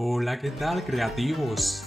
Hola, ¿qué tal creativos?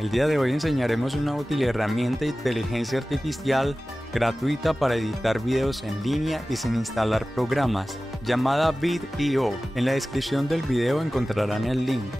El día de hoy enseñaremos una útil herramienta de inteligencia artificial gratuita para editar videos en línea y sin instalar programas, llamada Vid.io. En la descripción del video encontrarán el link.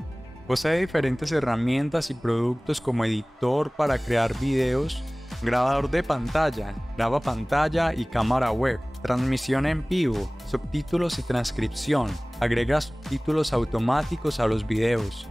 Posee diferentes herramientas y productos como editor para crear videos, grabador de pantalla, graba pantalla y cámara web, transmisión en vivo, subtítulos y transcripción, agrega subtítulos automáticos a los videos.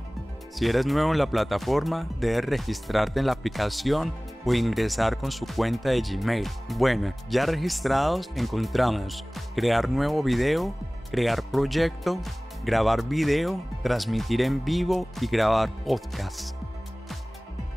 Si eres nuevo en la plataforma, debes registrarte en la aplicación o ingresar con su cuenta de Gmail. Bueno, ya registrados encontramos crear nuevo video, crear proyecto, grabar video, transmitir en vivo y grabar podcast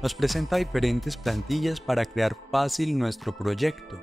nos presenta diferentes plantillas para crear fácil nuestro proyecto.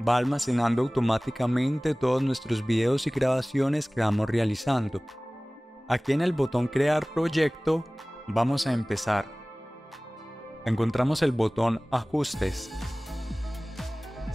Va almacenando automáticamente todos nuestros videos y grabaciones que vamos realizando. Aquí en el botón Crear proyecto vamos a empezar. Encontramos el botón Ajustes.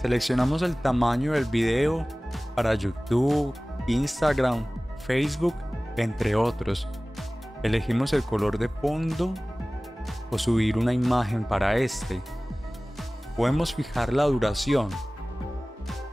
Seleccionamos el tamaño del video para YouTube, Instagram, Facebook, entre otros. Elegimos el color de fondo o subir una imagen para este. Podemos fijar la duración.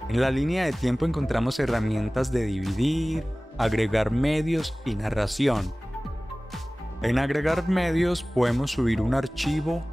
En la línea de tiempo encontramos herramientas de dividir, agregar medios y narración. En agregar medios podemos subir un archivo,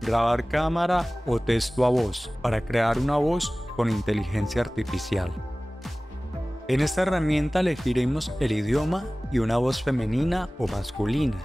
grabar cámara o texto a voz para crear una voz con inteligencia artificial. En esta herramienta elegiremos el idioma y una voz femenina o masculina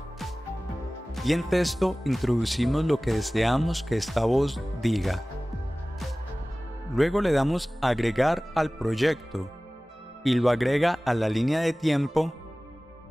y en texto introducimos lo que deseamos que esta voz diga. Luego le damos agregar al proyecto y lo agrega a la línea de tiempo.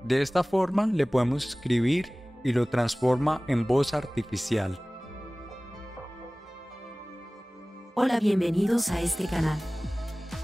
De esta forma le podemos escribir y lo transforma en voz artificial. Hola, bienvenidos a este canal.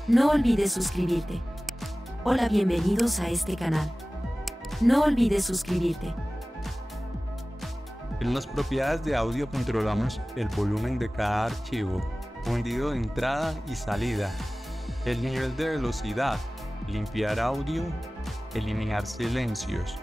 No olvides suscribirte. Hola, bienvenidos a este canal. No olvides suscribirte. En las propiedades de audio controlamos el volumen de cada archivo, fundido de entrada y salida, el nivel de velocidad, limpiar audio, eliminar silencios,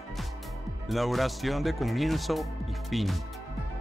la duración de comienzo y fin,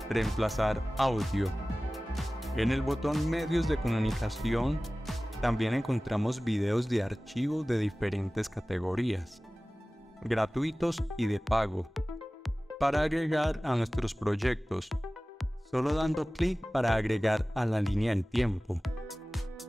reemplazar audio. En el botón medios de comunicación también encontramos videos de archivos de diferentes categorías, gratuitos y de pago, para agregar a nuestros proyectos, solo dando clic para agregar a la línea en tiempo.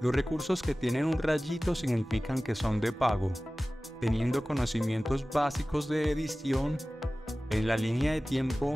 Los recursos que tienen un rayito significan que son de pago. Teniendo conocimientos básicos de edición, en la línea de tiempo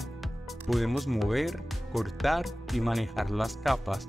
podemos mover, cortar y manejar las capas.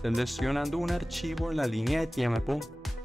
Seleccionando un archivo en la línea de tiempo,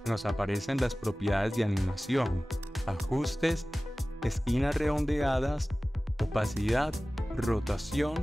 nos aparecen las propiedades de animación, ajustes, esquinas redondeadas opacidad, rotación,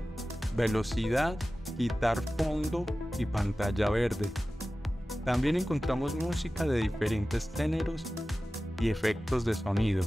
velocidad, quitar fondo y pantalla verde. También encontramos música de diferentes géneros y efectos de sonido.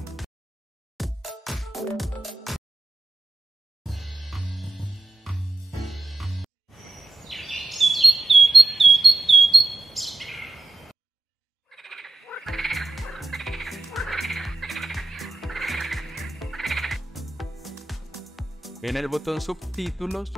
En el botón subtítulos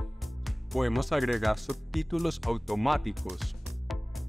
podemos agregar subtítulos automáticos,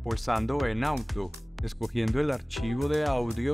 pulsando en auto, escogiendo el archivo de audio,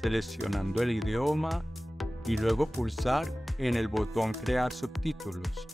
seleccionando el idioma y luego pulsar en el botón crear subtítulos.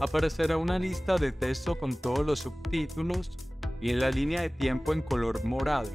Aparecerá una lista de texto con todos los subtítulos y en la línea de tiempo en color morado.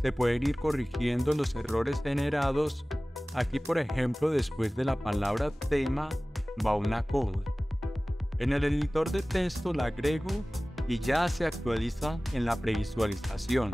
Se pueden ir corrigiendo los errores generados aquí por ejemplo después de la palabra tema va una code. En el editor de texto la agrego y ya se actualiza en la previsualización.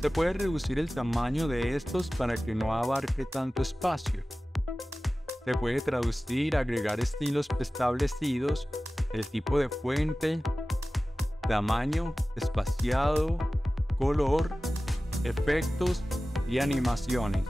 Se puede reducir el tamaño de estos para que no abarque tanto espacio. Se puede traducir, agregar estilos establecidos, el tipo de fuente, tamaño, espaciado, color, efectos y animaciones.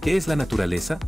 ¿Qué es la naturaleza?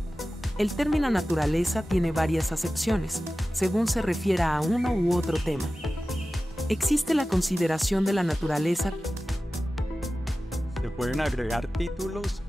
El término naturaleza tiene varias acepciones, según se refiera a uno u otro tema. Existe la consideración de la naturaleza. Se pueden agregar títulos,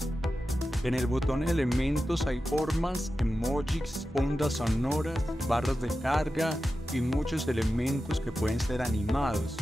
En el botón elementos hay formas, emojis, ondas sonoras, barras de carga y muchos elementos que pueden ser animados.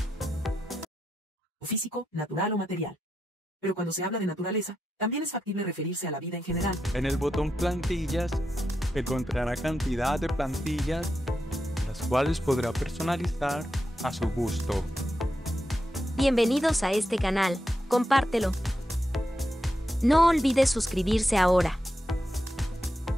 Físico, natural o material. Pero cuando se habla de naturaleza, también es factible referirse a la vida en general. En el botón plantillas encontrará cantidad de plantillas, las cuales podrá personalizar a su gusto. Bienvenidos a este canal, compártelo. No olvides suscribirse ahora.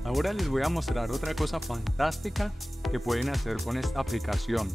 Ahora les voy a mostrar otra cosa fantástica que pueden hacer con esta aplicación.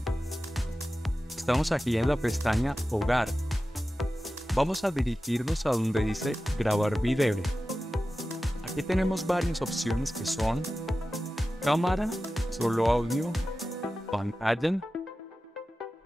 Estamos aquí en la pestaña Hogar. Vamos a dirigirnos a donde dice Grabar video. Aquí tenemos varias opciones que son Cámara, solo audio, Pantalla,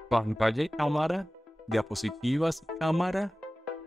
Pantalla y cámara, Diapositivas, cámara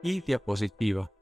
y diapositiva.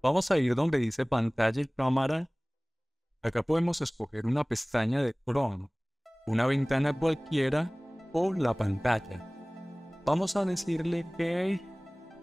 Vamos a ir donde dice pantalla y cámara. Acá podemos escoger una pestaña de Chrome, una ventana cualquiera o la pantalla. Vamos a decirle que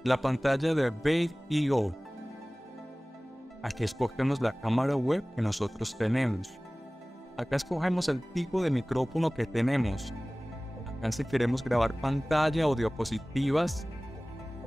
la pantalla de Bait.io. Aquí escogemos la cámara web que nosotros tenemos. Acá escogemos el tipo de micrófono que tenemos. Acá si queremos grabar pantalla o diapositivas,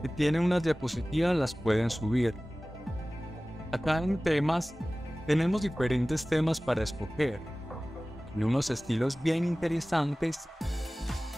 si tienen unas diapositivas las pueden subir. Acá en temas tenemos diferentes temas para escoger. En unos estilos bien interesantes,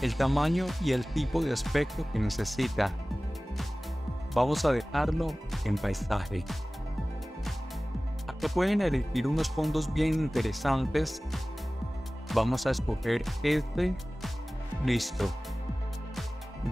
el tamaño y el tipo de aspecto que necesita. Vamos a dejarlo en paisaje. Acá pueden elegir unos fondos bien interesantes. Vamos a escoger este. Listo.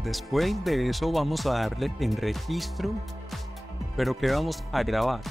Después de eso vamos a darle en registro. Pero ¿qué vamos a grabar?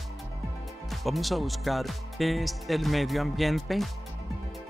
Vamos a buscar qué es el medio ambiente.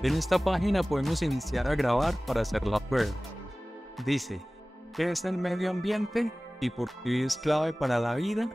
En esta página podemos iniciar a grabar para hacer la prueba. Dice, ¿qué es el medio ambiente y por qué es clave para la vida?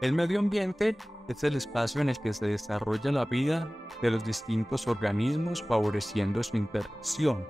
El medio ambiente es el espacio en el que se desarrolla la vida de los distintos organismos favoreciendo su interacción.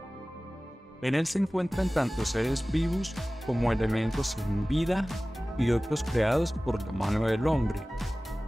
En él se encuentran tanto seres vivos como elementos sin vida y otros creados por la mano del hombre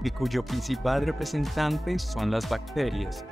y cuyo principal representante son las bacterias.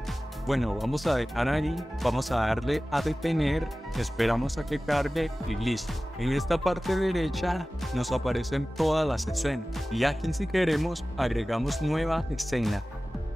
Bueno, vamos a dejar ahí, vamos a darle a detener, esperamos a que cargue y listo. En esta parte derecha nos aparecen todas las escenas y aquí si queremos agregamos nueva escena,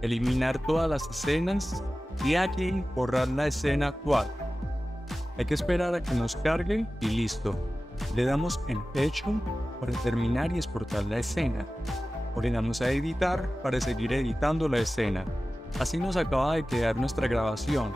eliminar todas las escenas y aquí borrar la escena actual. Hay que esperar a que nos cargue y listo. Le damos en hecho para terminar y exportar la escena. Ordenamos a editar para seguir editando la escena. Así nos acaba de quedar nuestra grabación.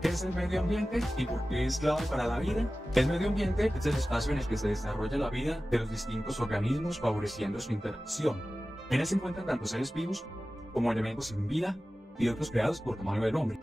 ¿Qué es el medio ambiente y por qué es clave para la vida? El medio ambiente es el espacio en el que se desarrolla la vida de los distintos organismos favoreciendo su interacción. En él se encuentran tanto seres vivos como elementos sin vida y otros creados por mano del hombre.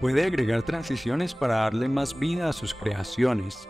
Puede agregar transiciones para darle más vida a sus creaciones.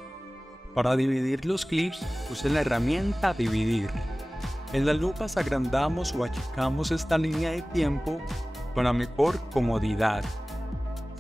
Para dividir los clips, use la herramienta Dividir. En las lupas agrandamos o achicamos esta línea de tiempo para mejor comodidad.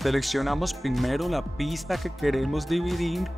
Seleccionamos primero la pista que queremos dividir,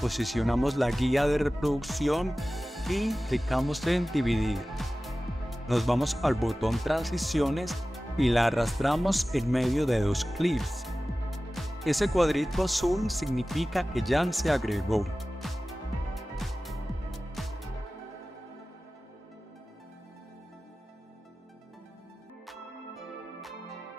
posicionamos la guía de reproducción y clicamos en dividir. Nos vamos al botón transiciones y la arrastramos en medio de dos clips. Ese cuadrito azul significa que ya se agregó.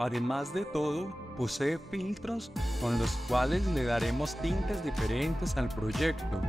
Además de todo, posee filtros con los cuales le daremos tintes diferentes al proyecto.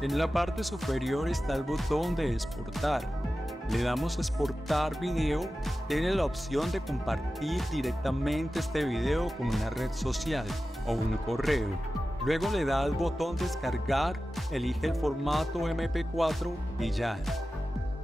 En la parte superior está el botón de exportar. Le damos exportar video, tiene la opción de compartir directamente este video con una red social o un correo. Luego le da al botón descargar, elige el formato MP4 y ya.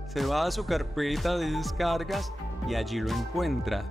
Se va a su carpeta de descargas y allí lo encuentra.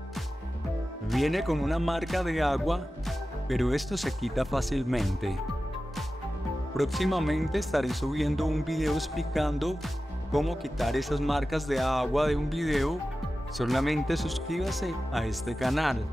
Viene con una marca de agua, pero esto se quita fácilmente. Próximamente estaré subiendo un video explicando cómo quitar esas marcas de agua de un video. Solamente suscríbase a este canal.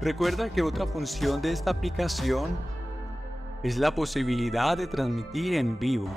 Recuerda que otra función de esta aplicación es la posibilidad de transmitir en vivo.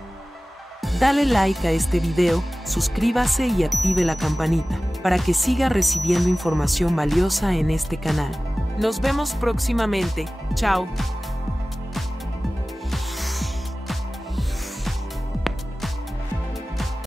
Dale like a este video, suscríbase y active la campanita para que siga recibiendo información valiosa en este canal. Nos vemos próximamente. Chao.